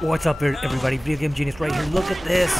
What's up, everybody? Video Game Genius right here. Look at this.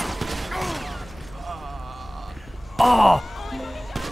Oh,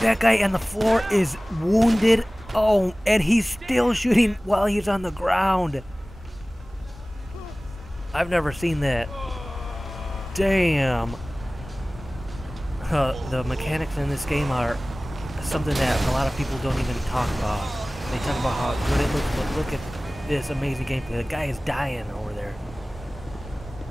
that guy on the floor is wounded. Oh, and he's still shooting while he's on the ground. I've never seen that. Damn. Uh, the mechanics in this game are something that a lot of people don't even talk about. They talk about how good it looks, but look at this amazing gameplay. The guy is dying there.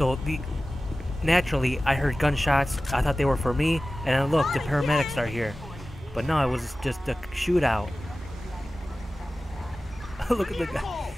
So the naturally, I heard gunshots. I thought they were for me, and I looked, the paramedics are here. But no, it was just a shootout. look at the guy.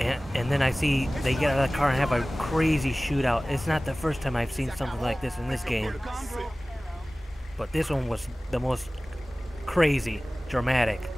And, and then I see they get out of the car and have a crazy shootout. It's not the first time I've seen something like this in this game. But this one was the most crazy, dramatic.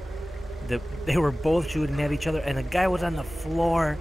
The, they were both shooting at each other, and the guy was on the floor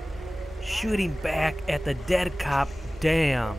shooting back at the dead cop. Damn.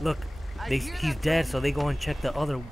Look, they, he's dead, so they go and check the other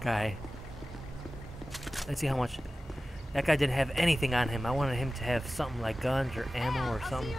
guy. Let's see how much. That guy didn't have anything on him. I wanted him to have something like guns or ammo or something.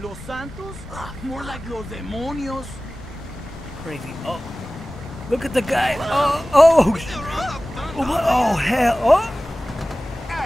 Los Santos? Ah, more like los demonios. Crazy. Oh. Look at the guy. Oh, oh. Oh, hell. Oh.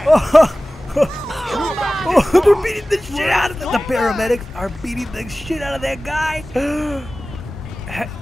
Oh. oh, they're beating the shit out of the, the paramedics are beating the shit out of that guy.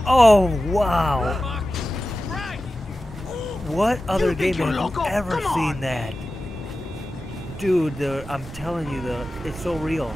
Oh, wow. What other game have you ever seen that? Dude, the, I'm telling you, the it's so real.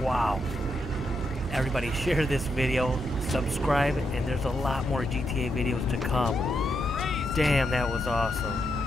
Wow. Everybody share this video, subscribe, and there's a lot more GTA videos to come. Damn, that was awesome.